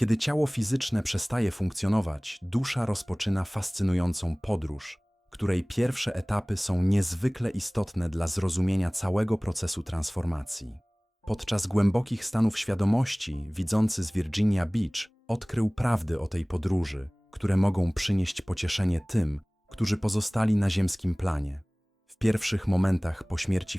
Kiedy ciało fizyczne przestaje funkcjonować, dusza rozpoczyna fascynującą podróż, której pierwsze etapy są niezwykle istotne dla zrozumienia całego procesu transformacji. Podczas głębokich stanów świadomości, widzący z Virginia Beach odkrył prawdy o tej podróży, które mogą przynieść pocieszenie tym, którzy pozostali na ziemskim planie. W pierwszych momentach po śmierci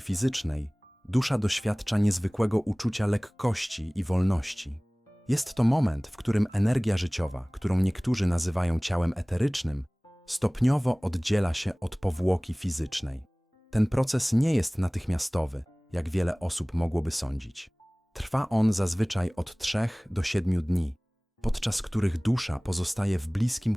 fizycznej dusza doświadcza niezwykłego uczucia lekkości i wolności. Jest to moment, w którym energia życiowa, którą niektórzy nazywają ciałem eterycznym, stopniowo oddziela się od powłoki fizycznej. Ten proces nie jest natychmiastowy, jak wiele osób mogłoby sądzić. Trwa on zazwyczaj od 3 do 7 dni, podczas których dusza pozostaje w bliskim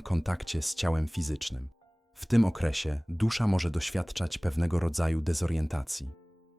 kontakcie z ciałem fizycznym. W tym okresie dusza może doświadczać pewnego rodzaju dezorientacji.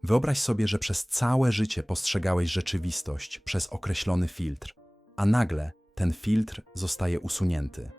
Wyobraź sobie, że przez całe życie postrzegałeś rzeczywistość przez określony filtr, a nagle ten filtr zostaje usunięty.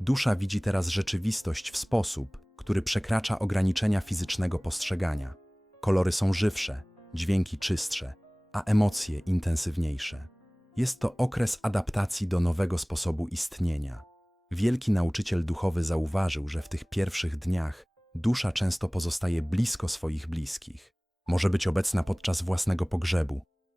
Dusza widzi teraz rzeczywistość w sposób, który przekracza ograniczenia fizycznego postrzegania. Kolory są żywsze, dźwięki czystsze, a emocje intensywniejsze. Jest to okres adaptacji do nowego sposobu istnienia. Wielki nauczyciel duchowy zauważył, że w tych pierwszych dniach dusza często pozostaje blisko swoich bliskich. Może być obecna podczas własnego pogrzebu,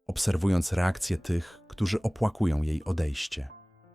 obserwując reakcje tych, którzy opłakują jej odejście.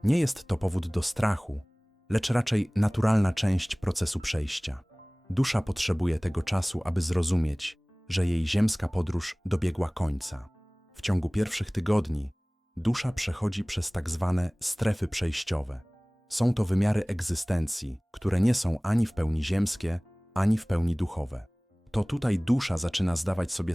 Nie jest to powód do strachu, lecz raczej naturalna część procesu przejścia. Dusza potrzebuje tego czasu, aby zrozumieć, że jej ziemska podróż dobiegła końca. W ciągu pierwszych tygodni dusza przechodzi przez tak zwane strefy przejściowe. Są to wymiary egzystencji, które nie są ani w pełni ziemskie, ani w pełni duchowe. To tutaj dusza zaczyna zdawać sobie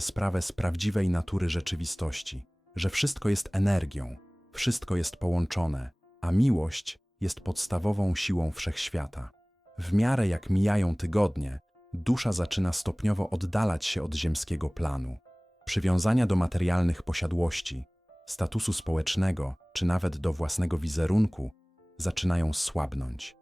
sprawę z prawdziwej natury rzeczywistości, że wszystko jest energią, wszystko jest połączone, a miłość jest podstawową siłą wszechświata. W miarę jak mijają tygodnie, dusza zaczyna stopniowo oddalać się od ziemskiego planu. Przywiązania do materialnych posiadłości, statusu społecznego czy nawet do własnego wizerunku zaczynają słabnąć.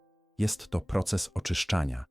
Jest to proces oczyszczania,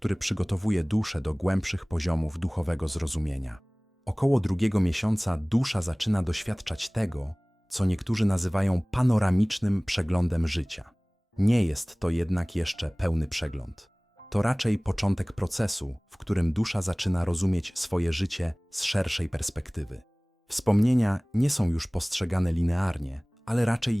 który przygotowuje duszę do głębszych poziomów duchowego zrozumienia. Około drugiego miesiąca dusza zaczyna doświadczać tego, co niektórzy nazywają panoramicznym przeglądem życia. Nie jest to jednak jeszcze pełny przegląd. To raczej początek procesu, w którym dusza zaczyna rozumieć swoje życie z szerszej perspektywy. Wspomnienia nie są już postrzegane linearnie, ale raczej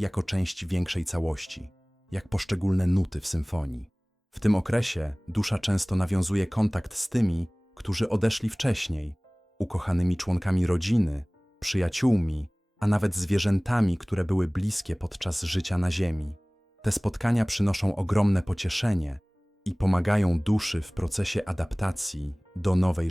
jako część większej całości, jak poszczególne nuty w symfonii. W tym okresie dusza często nawiązuje kontakt z tymi, którzy odeszli wcześniej, ukochanymi członkami rodziny, przyjaciółmi, a nawet zwierzętami, które były bliskie podczas życia na Ziemi. Te spotkania przynoszą ogromne pocieszenie i pomagają duszy w procesie adaptacji do nowej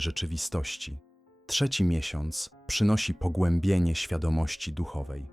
rzeczywistości. Trzeci miesiąc przynosi pogłębienie świadomości duchowej.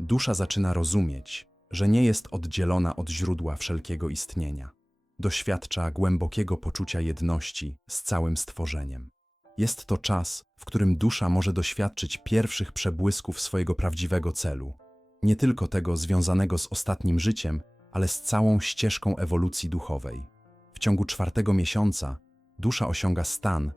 Dusza zaczyna rozumieć, że nie jest oddzielona od źródła wszelkiego istnienia. Doświadcza głębokiego poczucia jedności z całym stworzeniem. Jest to czas, w którym dusza może doświadczyć pierwszych przebłysków swojego prawdziwego celu, nie tylko tego związanego z ostatnim życiem, ale z całą ścieżką ewolucji duchowej. W ciągu czwartego miesiąca dusza osiąga stan,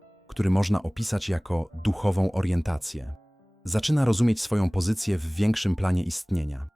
który można opisać jako duchową orientację. Zaczyna rozumieć swoją pozycję w większym planie istnienia.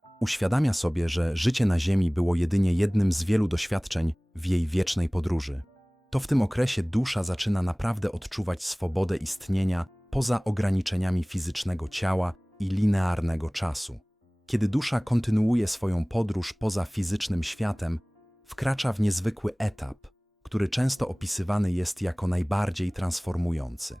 Uświadamia sobie, że życie na Ziemi było jedynie jednym z wielu doświadczeń w jej wiecznej podróży. To w tym okresie dusza zaczyna naprawdę odczuwać swobodę istnienia poza ograniczeniami fizycznego ciała i linearnego czasu. Kiedy dusza kontynuuje swoją podróż poza fizycznym światem, wkracza w niezwykły etap, który często opisywany jest jako najbardziej transformujący.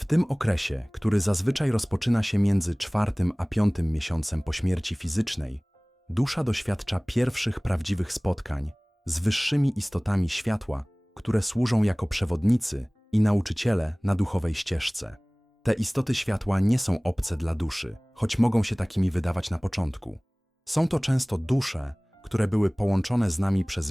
W tym okresie, który zazwyczaj rozpoczyna się między czwartym a piątym miesiącem po śmierci fizycznej, dusza doświadcza pierwszych prawdziwych spotkań z wyższymi istotami światła, które służą jako przewodnicy i nauczyciele na duchowej ścieżce. Te istoty światła nie są obce dla duszy, choć mogą się takimi wydawać na początku. Są to często dusze, które były połączone z nami przez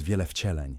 wiele wcieleń,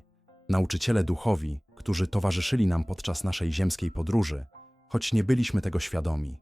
nauczyciele duchowi, którzy towarzyszyli nam podczas naszej ziemskiej podróży, choć nie byliśmy tego świadomi.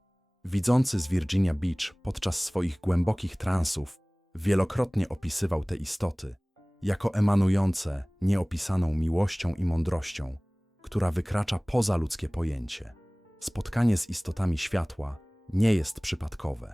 Widzący z Virginia Beach podczas swoich głębokich transów wielokrotnie opisywał te istoty jako emanujące nieopisaną miłością i mądrością, która wykracza poza ludzkie pojęcie. Spotkanie z istotami światła nie jest przypadkowe.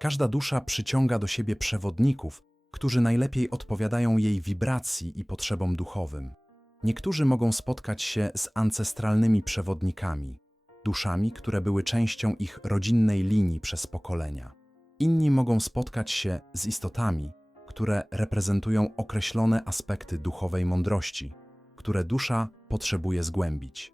Każda dusza przyciąga do siebie przewodników, którzy najlepiej odpowiadają jej wibracji i potrzebom duchowym. Niektórzy mogą spotkać się z ancestralnymi przewodnikami, duszami, które były częścią ich rodzinnej linii przez pokolenia. Inni mogą spotkać się z istotami, które reprezentują określone aspekty duchowej mądrości, które dusza potrzebuje zgłębić.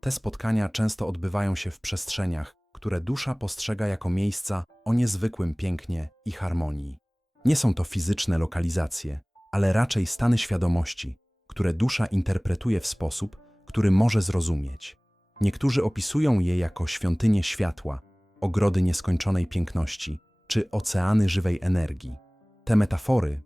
Te spotkania często odbywają się w przestrzeniach, które dusza postrzega jako miejsca o niezwykłym pięknie i harmonii. Nie są to fizyczne lokalizacje, ale raczej stany świadomości, które dusza interpretuje w sposób, który może zrozumieć. Niektórzy opisują je jako świątynie światła, ogrody nieskończonej piękności czy oceany żywej energii. Te metafory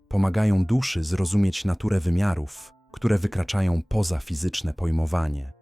pomagają duszy zrozumieć naturę wymiarów, które wykraczają poza fizyczne pojmowanie.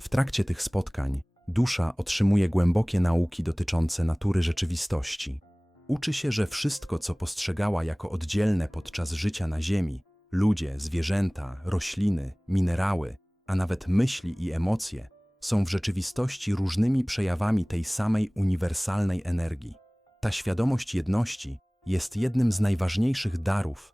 W trakcie tych spotkań dusza otrzymuje głębokie nauki dotyczące natury rzeczywistości. Uczy się, że wszystko, co postrzegała jako oddzielne podczas życia na Ziemi ludzie, zwierzęta, rośliny, minerały, a nawet myśli i emocje są w rzeczywistości różnymi przejawami tej samej uniwersalnej energii. Ta świadomość jedności jest jednym z najważniejszych darów,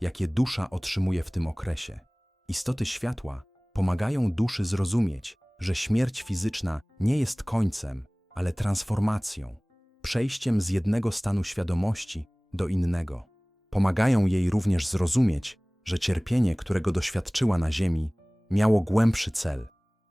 jakie dusza otrzymuje w tym okresie. Istoty światła pomagają duszy zrozumieć, że śmierć fizyczna nie jest końcem, ale transformacją, przejściem z jednego stanu świadomości do innego. Pomagają jej również zrozumieć, że cierpienie, którego doświadczyła na Ziemi, miało głębszy cel.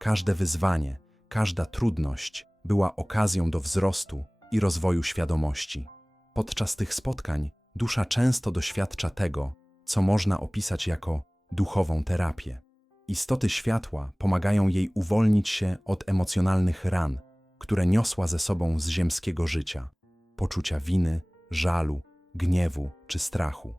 Każde wyzwanie, każda trudność była okazją do wzrostu i rozwoju świadomości. Podczas tych spotkań dusza często doświadcza tego, co można opisać jako duchową terapię. Istoty światła pomagają jej uwolnić się od emocjonalnych ran, które niosła ze sobą z ziemskiego życia poczucia winy, żalu, gniewu czy strachu.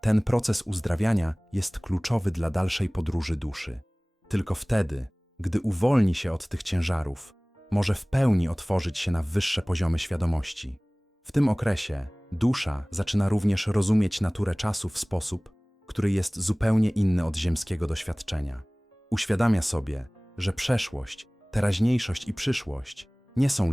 Ten proces uzdrawiania jest kluczowy dla dalszej podróży duszy. Tylko wtedy, gdy uwolni się od tych ciężarów, może w pełni otworzyć się na wyższe poziomy świadomości. W tym okresie dusza zaczyna również rozumieć naturę czasu w sposób, który jest zupełnie inny od ziemskiego doświadczenia. Uświadamia sobie, że przeszłość, teraźniejszość i przyszłość nie są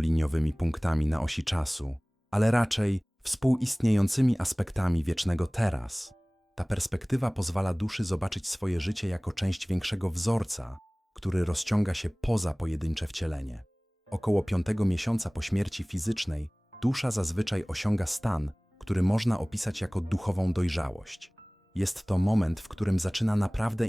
liniowymi punktami na osi czasu, ale raczej współistniejącymi aspektami wiecznego teraz. Ta perspektywa pozwala duszy zobaczyć swoje życie jako część większego wzorca, który rozciąga się poza pojedyncze wcielenie. Około piątego miesiąca po śmierci fizycznej dusza zazwyczaj osiąga stan, który można opisać jako duchową dojrzałość. Jest to moment, w którym zaczyna naprawdę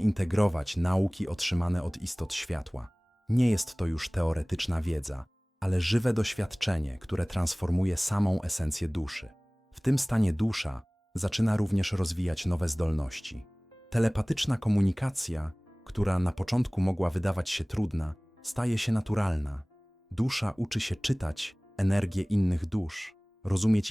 integrować nauki otrzymane od istot światła. Nie jest to już teoretyczna wiedza, ale żywe doświadczenie, które transformuje samą esencję duszy. W tym stanie dusza zaczyna również rozwijać nowe zdolności. Telepatyczna komunikacja, która na początku mogła wydawać się trudna, staje się naturalna. Dusza uczy się czytać energię innych dusz, rozumieć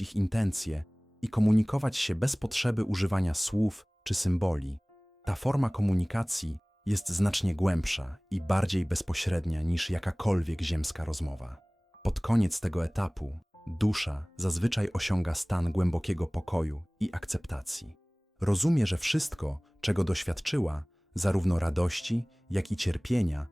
ich intencje i komunikować się bez potrzeby używania słów czy symboli. Ta forma komunikacji jest znacznie głębsza i bardziej bezpośrednia niż jakakolwiek ziemska rozmowa. Pod koniec tego etapu dusza zazwyczaj osiąga stan głębokiego pokoju i akceptacji. Rozumie, że wszystko, czego doświadczyła, zarówno radości, jak i cierpienia,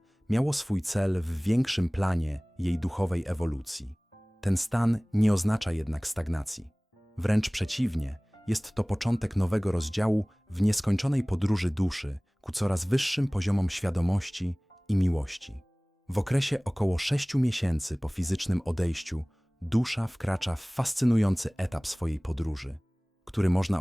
miało swój cel w większym planie jej duchowej ewolucji. Ten stan nie oznacza jednak stagnacji. Wręcz przeciwnie, jest to początek nowego rozdziału w nieskończonej podróży duszy ku coraz wyższym poziomom świadomości i miłości. W okresie około 6 miesięcy po fizycznym odejściu dusza wkracza w fascynujący etap swojej podróży, który można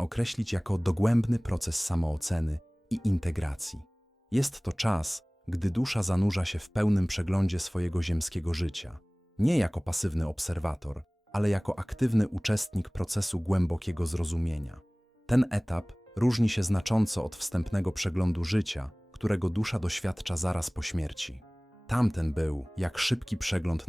określić jako dogłębny proces samooceny i integracji. Jest to czas, gdy dusza zanurza się w pełnym przeglądzie swojego ziemskiego życia, nie jako pasywny obserwator, ale jako aktywny uczestnik procesu głębokiego zrozumienia. Ten etap różni się znacząco od wstępnego przeglądu życia, którego dusza doświadcza zaraz po śmierci. Tamten był jak szybki przegląd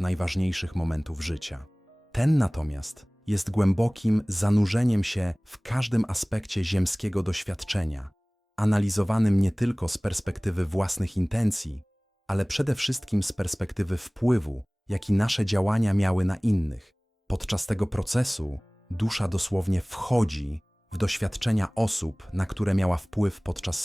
najważniejszych momentów życia. Ten natomiast jest głębokim zanurzeniem się w każdym aspekcie ziemskiego doświadczenia, analizowanym nie tylko z perspektywy własnych intencji, ale przede wszystkim z perspektywy wpływu, jaki nasze działania miały na innych. Podczas tego procesu dusza dosłownie wchodzi w doświadczenia osób, na które miała wpływ podczas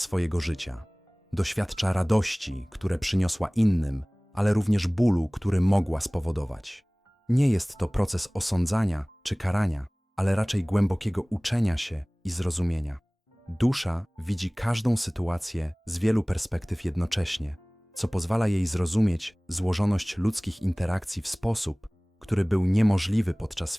swojego życia. Doświadcza radości, które przyniosła innym, ale również bólu, który mogła spowodować. Nie jest to proces osądzania czy karania, ale raczej głębokiego uczenia się i zrozumienia. Dusza widzi każdą sytuację z wielu perspektyw jednocześnie, co pozwala jej zrozumieć złożoność ludzkich interakcji w sposób, który był niemożliwy podczas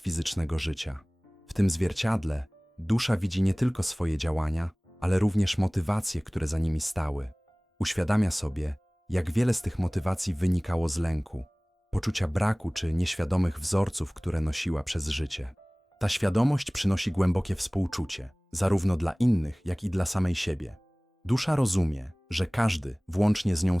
fizycznego życia. W tym zwierciadle dusza widzi nie tylko swoje działania, ale również motywacje, które za nimi stały. Uświadamia sobie, jak wiele z tych motywacji wynikało z lęku, poczucia braku czy nieświadomych wzorców, które nosiła przez życie. Ta świadomość przynosi głębokie współczucie, zarówno dla innych, jak i dla samej siebie. Dusza rozumie, że każdy, włącznie z nią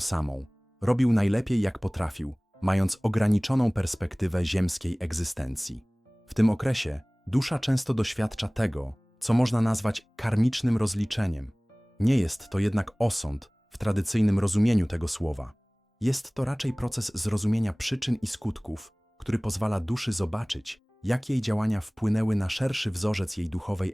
samą, robił najlepiej jak potrafił, mając ograniczoną perspektywę ziemskiej egzystencji. W tym okresie dusza często doświadcza tego, co można nazwać karmicznym rozliczeniem. Nie jest to jednak osąd w tradycyjnym rozumieniu tego słowa. Jest to raczej proces zrozumienia przyczyn i skutków, który pozwala duszy zobaczyć, jak jej działania wpłynęły na szerszy wzorzec jej duchowej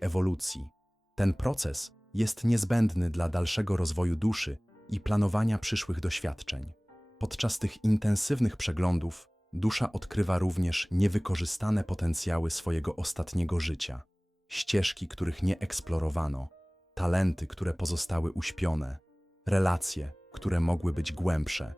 ewolucji. Ten proces jest niezbędny dla dalszego rozwoju duszy i planowania przyszłych doświadczeń. Podczas tych intensywnych przeglądów dusza odkrywa również niewykorzystane potencjały swojego ostatniego życia, ścieżki, których nie eksplorowano, talenty, które pozostały uśpione, relacje, które mogły być głębsze.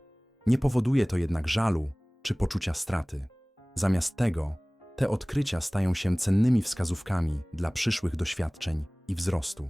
Nie powoduje to jednak żalu czy poczucia straty. Zamiast tego, te odkrycia stają się cennymi wskazówkami dla przyszłych doświadczeń i wzrostu.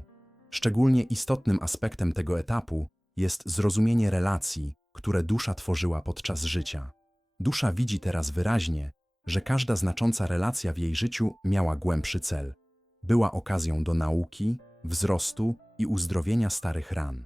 Szczególnie istotnym aspektem tego etapu jest zrozumienie relacji, które dusza tworzyła podczas życia. Dusza widzi teraz wyraźnie, że każda znacząca relacja w jej życiu miała głębszy cel. Była okazją do nauki, wzrostu i uzdrowienia starych ran.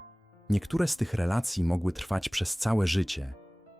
Niektóre z tych relacji mogły trwać przez całe życie,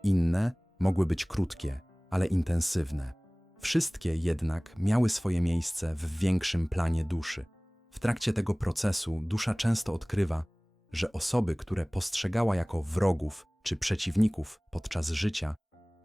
inne mogły być krótkie, ale intensywne. Wszystkie jednak miały swoje miejsce w większym planie duszy. W trakcie tego procesu dusza często odkrywa, że osoby, które postrzegała jako wrogów czy przeciwników podczas życia,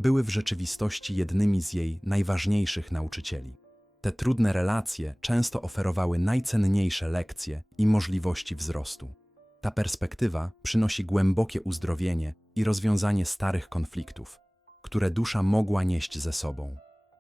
były w rzeczywistości jednymi z jej najważniejszych nauczycieli. Te trudne relacje często oferowały najcenniejsze lekcje i możliwości wzrostu. Ta perspektywa przynosi głębokie uzdrowienie i rozwiązanie starych konfliktów, które dusza mogła nieść ze sobą.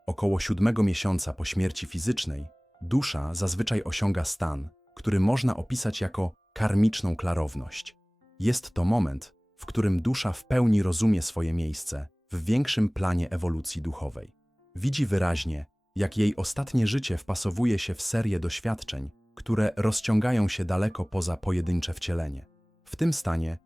Około siódmego miesiąca po śmierci fizycznej, dusza zazwyczaj osiąga stan, który można opisać jako karmiczną klarowność. Jest to moment, w którym dusza w pełni rozumie swoje miejsce w większym planie ewolucji duchowej. Widzi wyraźnie, jak jej ostatnie życie wpasowuje się w serię doświadczeń, które rozciągają się daleko poza pojedyncze wcielenie. W tym stanie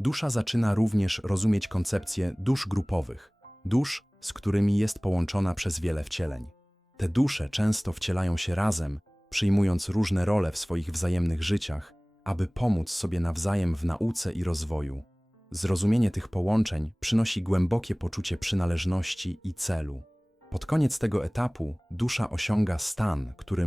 dusza zaczyna również rozumieć koncepcję dusz grupowych, dusz, z którymi jest połączona przez wiele wcieleń. Te dusze często wcielają się razem, przyjmując różne role w swoich wzajemnych życiach, aby pomóc sobie nawzajem w nauce i rozwoju. Zrozumienie tych połączeń przynosi głębokie poczucie przynależności i celu. Pod koniec tego etapu dusza osiąga stan, który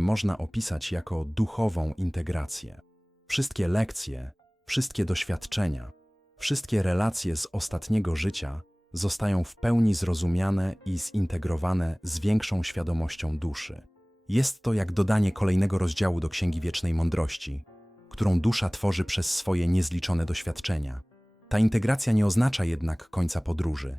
można opisać jako duchową integrację. Wszystkie lekcje, wszystkie doświadczenia, wszystkie relacje z ostatniego życia zostają w pełni zrozumiane i zintegrowane z większą świadomością duszy. Jest to jak dodanie kolejnego rozdziału do Księgi Wiecznej Mądrości, którą dusza tworzy przez swoje niezliczone doświadczenia. Ta integracja nie oznacza jednak końca podróży.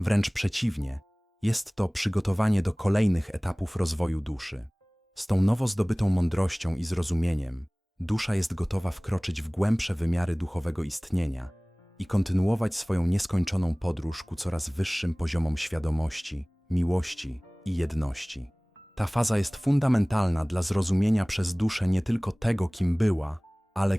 Wręcz przeciwnie, jest to przygotowanie do kolejnych etapów rozwoju duszy. Z tą nowo zdobytą mądrością i zrozumieniem, dusza jest gotowa wkroczyć w głębsze wymiary duchowego istnienia i kontynuować swoją nieskończoną podróż ku coraz wyższym poziomom świadomości, miłości i jedności. Ta faza jest fundamentalna dla zrozumienia przez duszę nie tylko tego, kim była, ale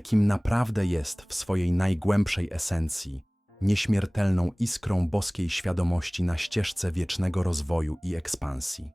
kim naprawdę jest w swojej najgłębszej esencji, nieśmiertelną iskrą boskiej świadomości na ścieżce wiecznego rozwoju i ekspansji.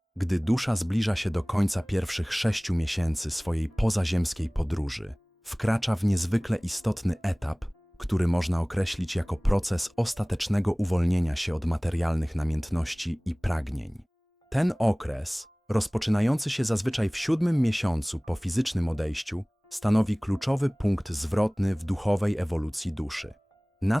Gdy dusza zbliża się do końca pierwszych sześciu miesięcy swojej pozaziemskiej podróży, wkracza w niezwykle istotny etap, który można określić jako proces ostatecznego uwolnienia się od materialnych namiętności i pragnień. Ten okres, rozpoczynający się zazwyczaj w siódmym miesiącu po fizycznym odejściu, stanowi kluczowy punkt zwrotny w duchowej ewolucji duszy. Na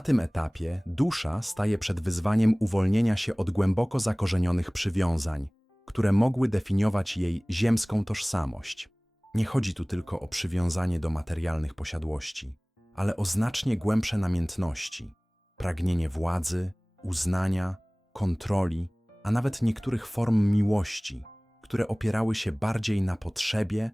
tym etapie dusza staje przed wyzwaniem uwolnienia się od głęboko zakorzenionych przywiązań, które mogły definiować jej ziemską tożsamość. Nie chodzi tu tylko o przywiązanie do materialnych posiadłości, ale o znacznie głębsze namiętności, pragnienie władzy, uznania, kontroli, a nawet niektórych form miłości, które opierały się bardziej na potrzebie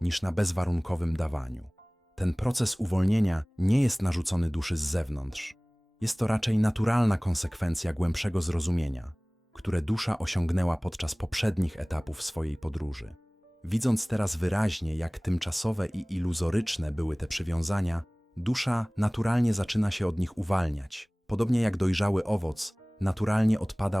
niż na bezwarunkowym dawaniu. ten proces uwolnienia nie jest narzucony duszy z zewnątrz. Jest to raczej naturalna konsekwencja głębszego zrozumienia, które dusza osiągnęła podczas poprzednich etapów swojej podróży. Widząc teraz wyraźnie, jak tymczasowe i iluzoryczne były te przywiązania, dusza naturalnie zaczyna się od nich uwalniać. Podobnie jak dojrzały owoc naturalnie odpada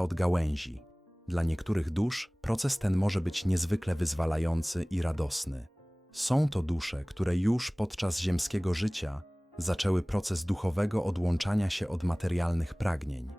od gałęzi. Dla niektórych dusz proces ten może być niezwykle wyzwalający i radosny. Są to dusze, które już podczas ziemskiego życia zaczęły proces duchowego odłączania się od materialnych pragnień.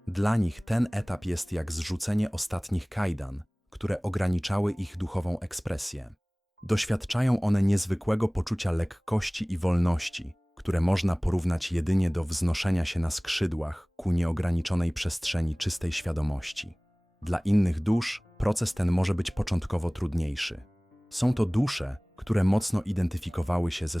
Dla nich ten etap jest jak zrzucenie ostatnich kajdan, które ograniczały ich duchową ekspresję. Doświadczają one niezwykłego poczucia lekkości i wolności, które można porównać jedynie do wznoszenia się na skrzydłach ku nieograniczonej przestrzeni czystej świadomości. Dla innych dusz proces ten może być początkowo trudniejszy. Są to dusze, które mocno identyfikowały się ze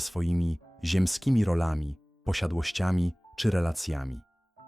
swoimi ziemskimi rolami, posiadłościami czy relacjami.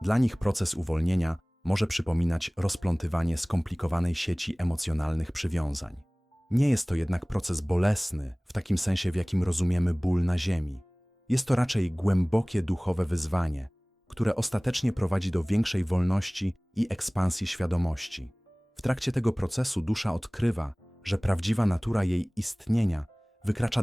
Dla nich proces uwolnienia może przypominać rozplątywanie skomplikowanej sieci emocjonalnych przywiązań. Nie jest to jednak proces bolesny w takim sensie, w jakim rozumiemy ból na ziemi. Jest to raczej głębokie duchowe wyzwanie, które ostatecznie prowadzi do większej wolności i ekspansji świadomości. W trakcie tego procesu dusza odkrywa, że prawdziwa natura jej istnienia wykracza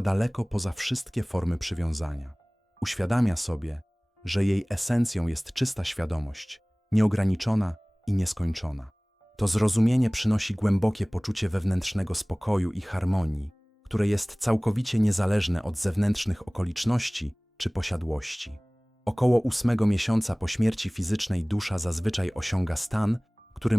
daleko poza wszystkie formy przywiązania. Uświadamia sobie, że jej esencją jest czysta świadomość, nieograniczona i nieskończona. To zrozumienie przynosi głębokie poczucie wewnętrznego spokoju i harmonii, które jest całkowicie niezależne od zewnętrznych okoliczności czy posiadłości. Około ósmego miesiąca po śmierci fizycznej dusza zazwyczaj osiąga stan, który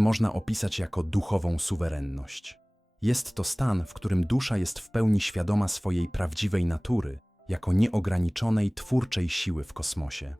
można opisać jako duchową suwerenność. Jest to stan, w którym dusza jest w pełni świadoma swojej prawdziwej natury, jako nieograniczonej twórczej siły w kosmosie.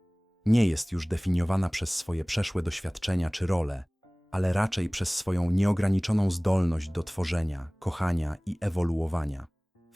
Nie jest już definiowana przez swoje przeszłe doświadczenia czy role, ale raczej przez swoją nieograniczoną zdolność do tworzenia, kochania i ewoluowania.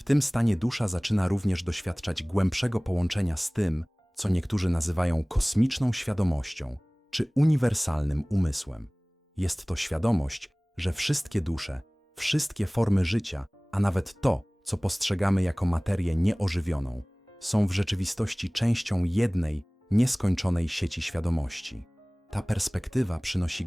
W tym stanie dusza zaczyna również doświadczać głębszego połączenia z tym, co niektórzy nazywają kosmiczną świadomością czy uniwersalnym umysłem. Jest to świadomość, że wszystkie dusze, wszystkie formy życia, a nawet to, co postrzegamy jako materię nieożywioną, są w rzeczywistości częścią jednej, nieskończonej sieci świadomości. Ta perspektywa przynosi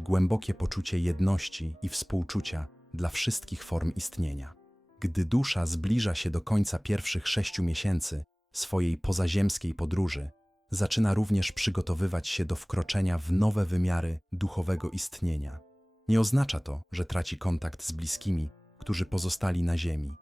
głębokie poczucie jedności i współczucia dla wszystkich form istnienia. Gdy dusza zbliża się do końca pierwszych sześciu miesięcy swojej pozaziemskiej podróży, zaczyna również przygotowywać się do wkroczenia w nowe wymiary duchowego istnienia. Nie oznacza to, że traci kontakt z bliskimi, którzy pozostali na Ziemi.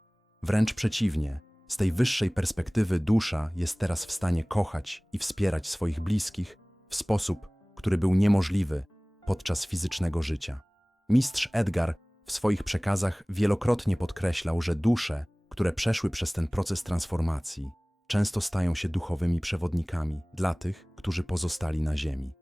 Wręcz przeciwnie, z tej wyższej perspektywy dusza jest teraz w stanie kochać i wspierać swoich bliskich w sposób, który był niemożliwy podczas fizycznego życia. Mistrz Edgar w swoich przekazach wielokrotnie podkreślał, że dusze, które przeszły przez ten proces transformacji, często stają się duchowymi przewodnikami dla tych, którzy pozostali na Ziemi.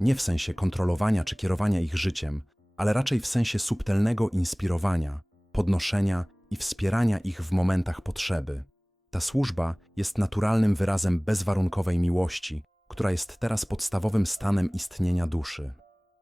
Nie w sensie kontrolowania czy kierowania ich życiem, ale raczej w sensie subtelnego inspirowania, podnoszenia i wspierania ich w momentach potrzeby. Ta służba jest naturalnym wyrazem bezwarunkowej miłości, która jest teraz podstawowym stanem istnienia duszy.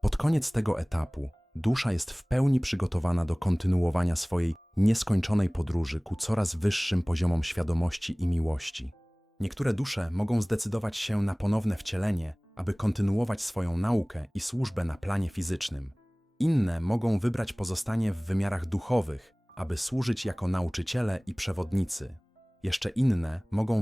Pod koniec tego etapu dusza jest w pełni przygotowana do kontynuowania swojej nieskończonej podróży ku coraz wyższym poziomom świadomości i miłości. Niektóre dusze mogą zdecydować się na ponowne wcielenie, aby kontynuować swoją naukę i służbę na planie fizycznym. Inne mogą wybrać pozostanie w wymiarach duchowych, aby służyć jako nauczyciele i przewodnicy. Jeszcze inne mogą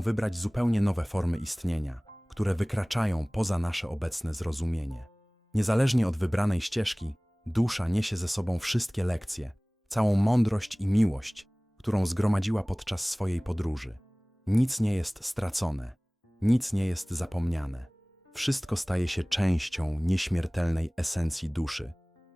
wybrać zupełnie nowe formy istnienia, które wykraczają poza nasze obecne zrozumienie. Niezależnie od wybranej ścieżki, dusza niesie ze sobą wszystkie lekcje, całą mądrość i miłość, którą zgromadziła podczas swojej podróży. Nic nie jest stracone, nic nie jest zapomniane. Wszystko staje się częścią nieśmiertelnej esencji duszy,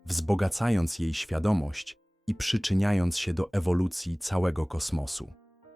wzbogacając jej świadomość i przyczyniając się do ewolucji całego kosmosu.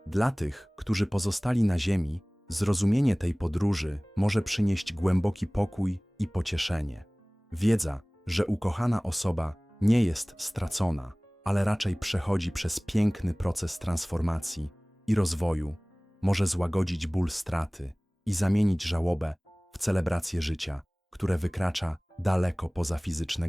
Dla tych, którzy pozostali na Ziemi, zrozumienie tej podróży może przynieść głęboki pokój i pocieszenie. Wiedza, że ukochana osoba nie jest stracona, ale raczej przechodzi przez piękny proces transformacji i rozwoju, może złagodzić ból straty i zamienić żałobę w celebrację życia, które wykracza daleko poza fizyczne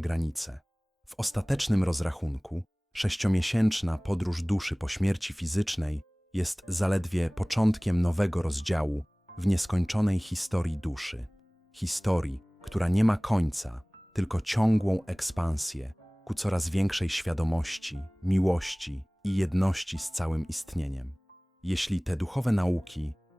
granice. W ostatecznym rozrachunku, sześciomiesięczna podróż duszy po śmierci fizycznej jest zaledwie początkiem nowego rozdziału w nieskończonej historii duszy. Historii, która nie ma końca, tylko ciągłą ekspansję ku coraz większej świadomości, miłości i jedności z całym istnieniem. Jeśli te duchowe nauki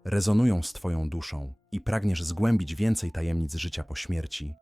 rezonują z Twoją duszą i pragniesz zgłębić więcej tajemnic życia po śmierci,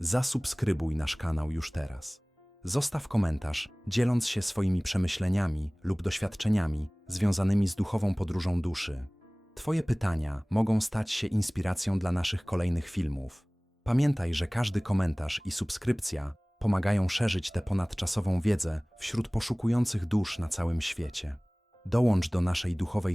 zasubskrybuj nasz kanał już teraz. Zostaw komentarz, dzieląc się swoimi przemyśleniami lub doświadczeniami związanymi z duchową podróżą duszy. Twoje pytania mogą stać się inspiracją dla naszych kolejnych filmów. Pamiętaj, że każdy komentarz i subskrypcja pomagają szerzyć tę ponadczasową wiedzę wśród poszukujących dusz na całym świecie. Dołącz do naszej duchowej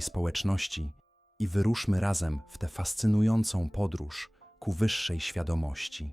społeczności i wyruszmy razem w tę fascynującą podróż ku wyższej świadomości.